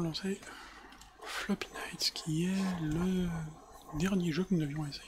lancer Floppy Nights, qui est le dernier jeu que nous avions essayé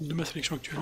de ma sélection actuelle.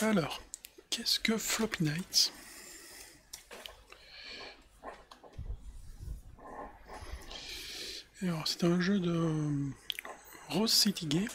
Alors, qu'est-ce que Floppy Nights? C'est un jeu de Rose City Games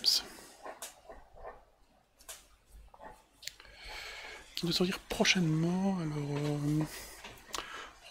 qui doit sortir prochainement. Alors, euh,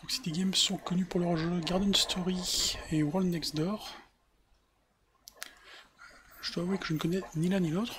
City Games sont connus pour leurs jeux Garden Story et World Next Door. Je dois avouer que je ne connais ni l'un ni l'autre.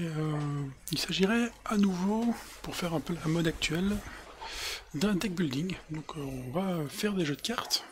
Euh, il s'agirait à nouveau, pour faire un peu la mode actuelle, d'un deck building. Donc euh, on va faire des jeux de cartes.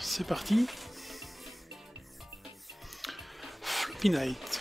C'est parti. Floppy Night.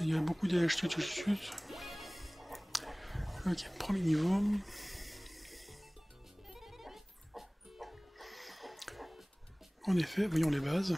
Il y a beaucoup chut, Ok, En effet, voyons les bases.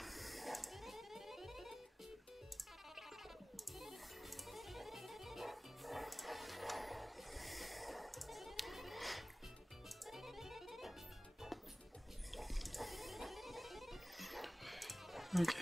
Ok.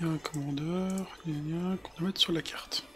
Il y a un commandeur, il y a qu'on va mettre sur la carte.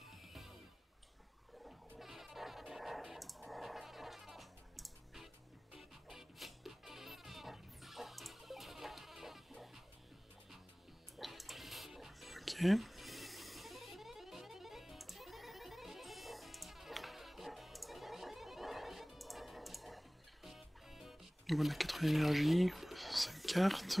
5 cartes.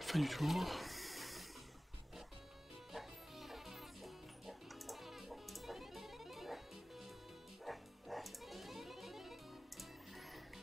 Fin du tour.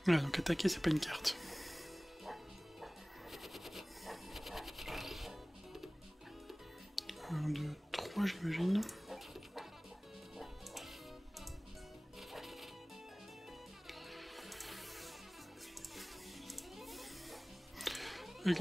Voilà, donc attaquer, c'est pas une carte.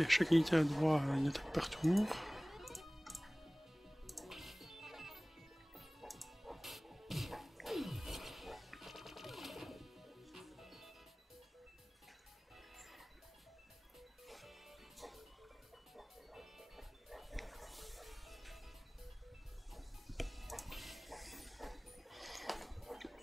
Chaque unité a droit à une attaque par tour.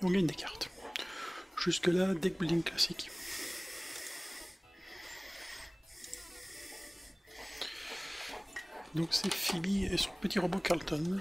on gagne des cartes. Jusque là, deck building classique. Donc c'est Phoebe et son petit robot Carlton.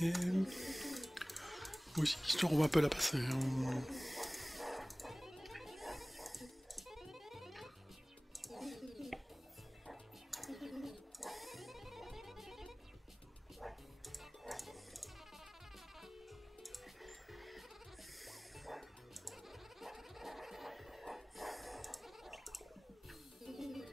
Ok. Oui, l'histoire, on va un peu la passer. hein.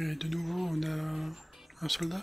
Et de nouveau, on a un soldat?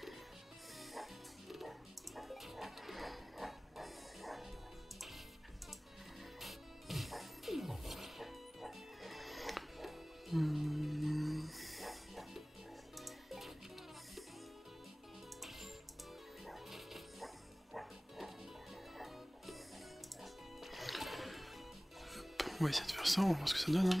On va essayer de faire ça, on va voir ce que ça donne. Hein.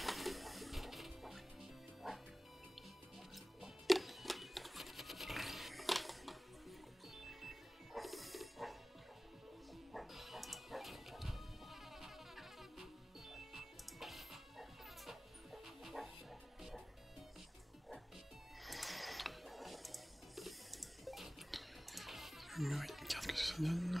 Oui, regarde que ça donne.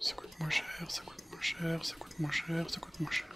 Ça coûte moins cher, ça coûte cher, ça coûte moins cher, ça coûte moins cher.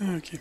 Ok.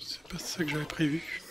C'est pas ça que j'avais prévu.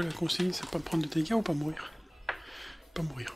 La consigne C'est pas prendre de dégâts ou pas mourir? Pas mourir.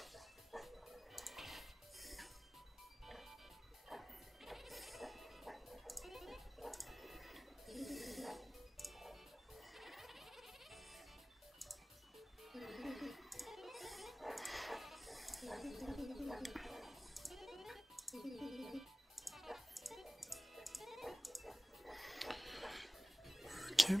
Ok.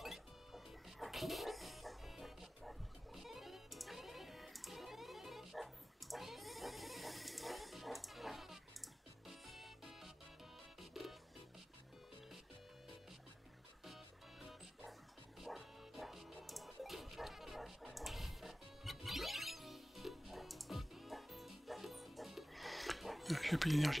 J'ai plus d'énergie.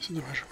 C'est dommage.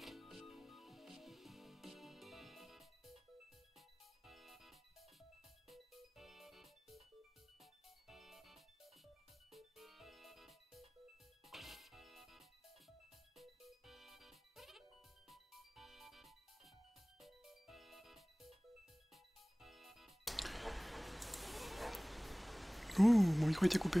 Ouh, mon micro était coupé.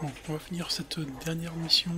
Bon, on va finir cette dernière mission,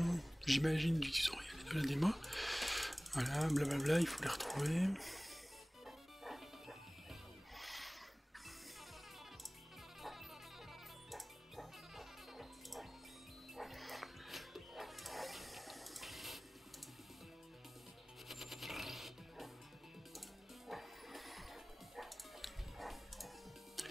j'imagine, du tutoriel et de la démo. Voilà, blablabla, il faut les retrouver.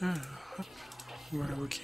Alors, hop, on va l'invoquer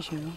Hop, l'énergie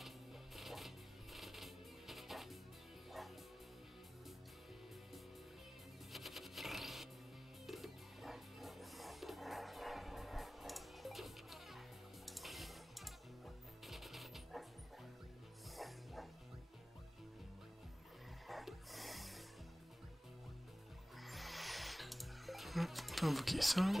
dans son nom.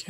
Ça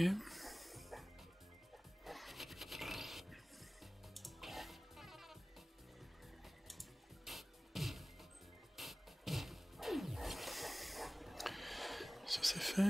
c'est fait.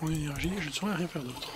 En énergie, je ne saurais rien faire d'autre.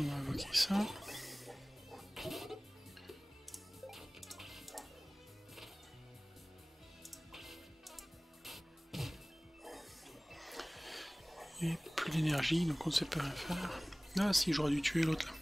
On va invoquer ça. Et plus d'énergie, donc on ne sait pas rien faire. Ah si, j'aurais dû tuer l'autre là.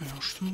Mélange tout.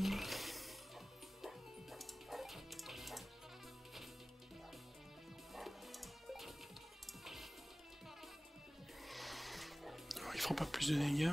Alors, il fera pas plus de dégâts.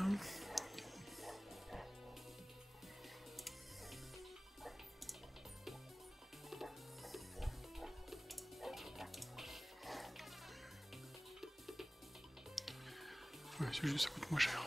Ouais, c'est juste ça coûte moins cher.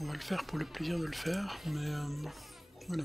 On va le faire pour le plaisir de le faire, mais euh, voilà.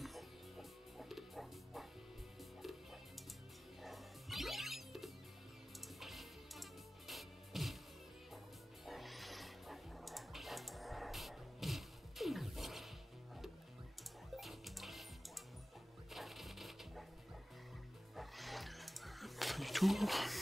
Tour.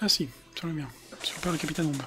Ah si, ça va bien. Super le capitaine Bomber.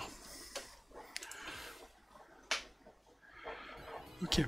Ok.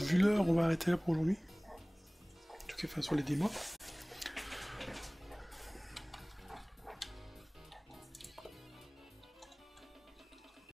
Vu l'heure, on va arrêter là pour aujourd'hui. En tout cas, sur les démos.